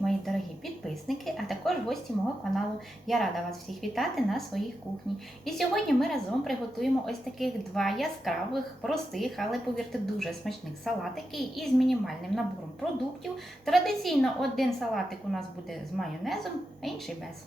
Мої дорогі підписники, а також гості мого каналу. Я рада вас всіх вітати на своїй кухні. І сьогодні ми разом приготуємо ось таких два яскравих, простих, але повірте, дуже смачних салатики із мінімальним набором продуктів. Традиційно один салатик у нас буде з майонезом, а інший без.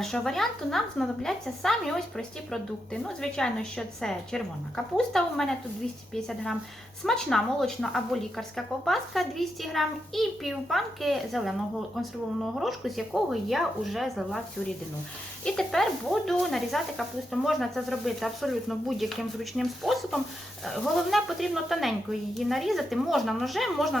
Першого варіанту нам знадобляться самі ось прості продукти. Ну, звичайно, що це червона капуста, у мене тут 250 грам, смачна молочна або лікарська ковбаска 200 грам і півбанки зеленого консервованого горошку, з якого я вже злила всю рідину. І тепер буду нарізати капусту. Можна це зробити абсолютно будь-яким зручним способом. Е, Головне, потрібно тоненько її нарізати. Можна ножем, можна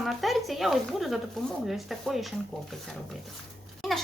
на терці. Я ось буду за допомогою ось такої шинковки це робити.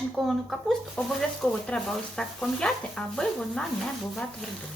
І нашинковану капусту обов'язково треба ось так пом'яти, аби вона не була твердою.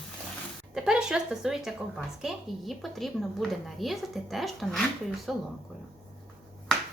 Тепер, що стосується ковбаски, її потрібно буде нарізати теж тоненькою соломкою.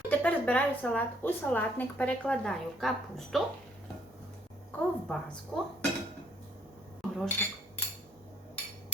Тепер збираю салат. У салатник перекладаю капусту, ковбаску, горошок.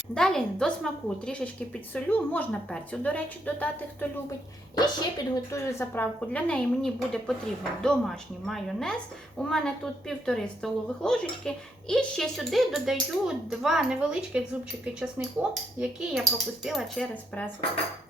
Далі до смаку трішечки підсолю, можна перцю, до речі, додати, хто любить. І ще підготую заправку. Для неї мені буде потрібен домашній майонез. У мене тут півтори столових ложечки. І ще сюди додаю два невеличких зубчики часнику, які я пропустила через прес.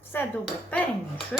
Все добре перемішую.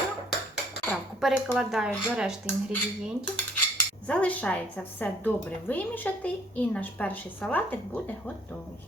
Заправку перекладаю до решти інгредієнтів. Залишається все добре вимішати, і наш перший салатик буде готовий.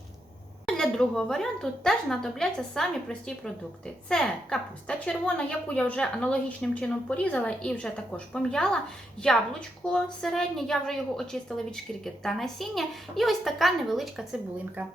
Для другого варіанту теж знадобляться самі прості продукти. Це капуста червона, яку я вже аналогічним чином порізала і вже також пом'яла. Яблучко середнє, я вже його очистила від шкірки та насіння. І ось така невеличка цибулинка.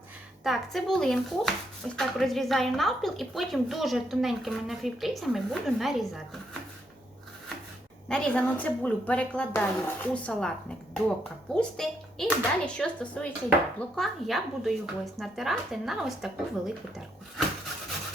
Так, цибулинку ось так розрізаю навпіл і потім дуже тоненькими напівкільцями буду нарізати. Нарізану цибулю перекладаю у салатник до капусти. І далі, що стосується яблука, я буду його ось натирати на ось таку велику терку.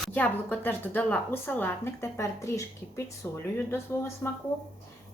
Яблуко теж додала у салатник, тепер трішки підсолюю до свого смаку.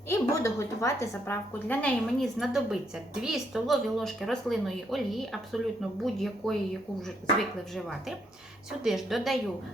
І буду готувати заправку. Для неї мені знадобиться 2 столові ложки рослинної олії, абсолютно будь-якої, яку вже звикли вживати. Сюди ж додаю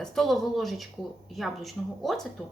е, столову ложечку яблучного оцету.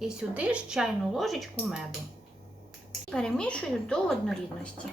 І сюди ж чайну ложечку меду. Перемішую до однорідності.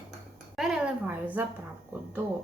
Переливаю заправку до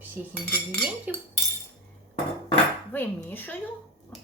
всіх інгредієнтів, вимішую,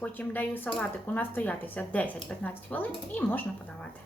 потім даю салатику настоятися 10-15 хвилин і можна подавати.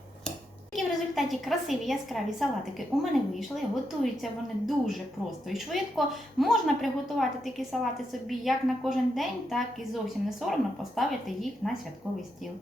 І в результаті красиві яскраві салатики у мене вийшли. Готуються вони дуже просто і швидко. Можна приготувати такі салати собі як на кожен день, так і зовсім не соромно поставити їх на святковий стіл.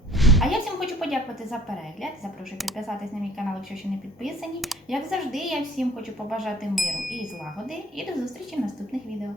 А я всім хочу подякувати за перегляд. Запрошую підписатись на мій канал, якщо ще не підписані. Як завжди, я всім хочу побажати миру і злагоди. І до зустрічі в наступних відео.